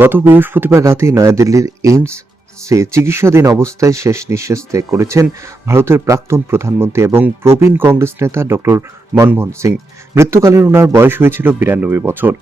গত বৃহস্পতিবার রাতে নয়াদিল্লির এইমস সে চিকিৎসাধীন অবস্থায় শেষ নিঃশ্বাস ত্যাগ করেছেন ভারতের প্রাক্তন প্রধানমন্ত্রী এবং প্রবীণ কংগ্রেস নেতা ডক্টর মনমোহন সিং। মৃত্যুকালের ওনার বয়স হয়েছিল বিরানব্বই বছর।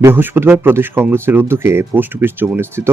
বৃহস্পতিবার প্রদেশ কংগ্রেসের উদ্যোগে পোস্ট অফিস যমুনাস্থিত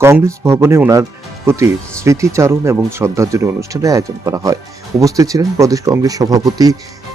কংগ্রেস ভবনে ওনার প্রতি স্মৃতিচারণ এবং শ্রদ্ধাঞ্জলি অনুষ্ঠানের আয়োজন করা হয়। উপস্থিত ছিলেন প্রদেশ কংগ্রেস সভাপতি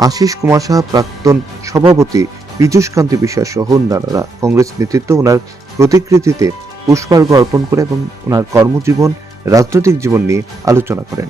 আশিস কুমার সাহা প্রাক্তন সভাপতি পীযূষ কান্তি বিশ্বাস সহ অন্যান্যরা। কংগ্রেস নেতৃত্ব ওনার প্রতিকৃতিতে পুষ্পার্ঘ অর্পণ করে এবং ওনার কর্মজীবন রাজনৈতিক জীবন নিয়ে আলোচনা করেন।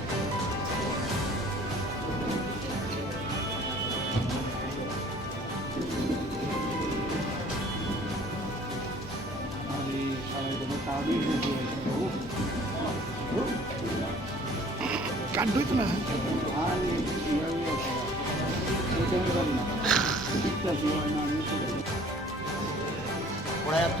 প্রয়াত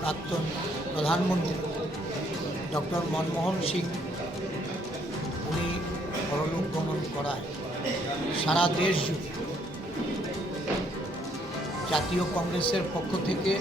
প্রাক্তন প্রধানমন্ত্রী ডক্টর মনমোহন সিং, উনি পরলোক গমন করায় সারা দেশ জুড়ে। জাতীয় কংগ্রেসের পক্ষ থেকে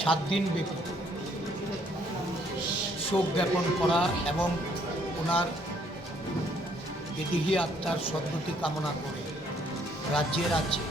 সাত দিন ব্যাপী শোক জ্ঞাপন করা এবং ওনার বিদেহী আত্মার সদ্গতি কামনা করে রাজ্যে রাজ্যে।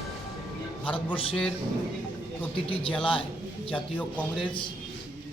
ভারতবর্ষের প্রতিটি জেলায় জাতীয় কংগ্রেস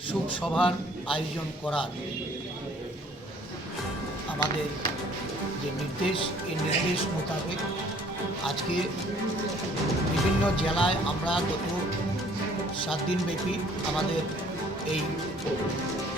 শোক সভার আয়োজন করার আমাদের যে নির্দেশ, এই নির্দেশ মোতাবেক আজকে বিভিন্ন জেলায় আমরা গত সাত দিনব্যাপী আমাদের এই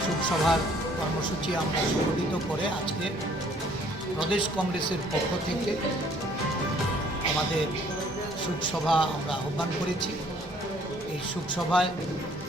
শোকসভার কর্মসূচি আমরা সংগঠিত করে আজকে প্রদেশ কংগ্রেসের পক্ষ থেকে আমাদের শোকসভা আমরা আহ্বান করেছি। এই শোকসভায়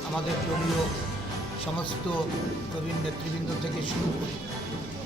আমাদের দলীয় সমস্ত প্রবীণ নেতৃবৃন্দ থেকে শুরু করে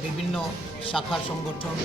বিভিন্ন শাখা সংগঠন,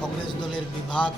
কংগ্রেস দলের বিভাগ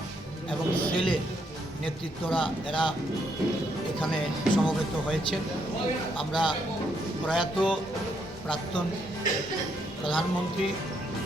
এবং সেলের নেতৃত্বরা এরা এখানে সমবেত হয়েছে। আমরা প্রয়াত প্রাক্তন প্রধানমন্ত্রী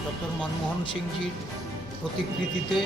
ডক্টর মনমোহন সিংজির প্রতিকৃতিতে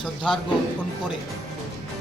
শ্রদ্ধার্ঘ অর্পণ করে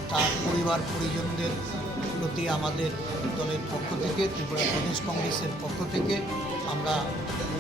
তার পরিবার পরিজনদের প্রতি আমাদের দলের পক্ষ থেকে, ত্রিপুরা প্রদেশ কংগ্রেসের পক্ষ থেকে আমরা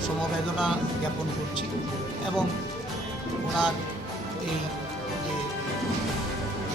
সমবেদনা জ্ঞাপন করছি এবং ওনার এই যে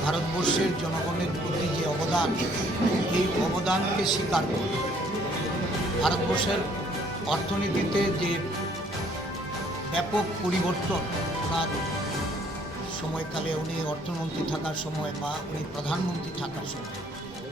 ভারতবর্ষের জনগণের প্রতি যে অবদান, এই অবদানকে স্বীকার করে। ভারতবর্ষের অর্থনীতিতে যে ব্যাপক পরিবর্তন ওনার সময়কালে উনি অর্থমন্ত্রী থাকার সময় বা উনি প্রধানমন্ত্রী থাকার সময়,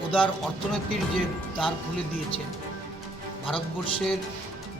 উদার অর্থনীতির যে দ্বার খুলে দিয়েছেন, ভারতবর্ষের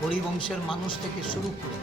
গরিব অংশের মানুষ থেকে শুরু করে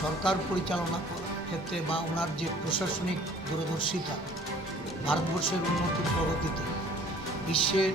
সরকার পরিচালনা ক্ষেত্রে বা ওনার যে প্রশাসনিক দূরদর্শিতা, ভারতবর্ষের উন্নতি প্রগতিতে বিশ্বের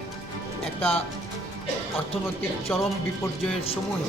একটা অর্থনৈতিক চরম বিপর্যয়ের সময়ে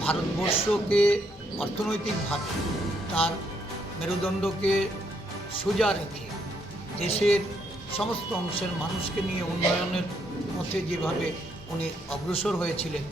ভারতবর্ষকে অর্থনৈতিকভাবে তার মেরুদণ্ডকে সোজা রেখে দেশের সমস্ত অংশের মানুষকে নিয়ে উন্নয়নের পথে যেভাবে উনি অগ্রসর হয়েছিলেন,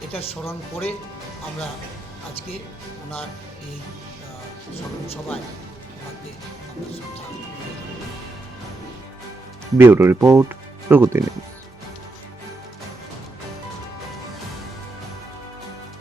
এটা স্মরণ করে আমরা আজকে ওনার এই স্মরণ সভায় ওনাকে আমরা শ্রদ্ধা ব্যুরো রিপোর্ট প্রগতি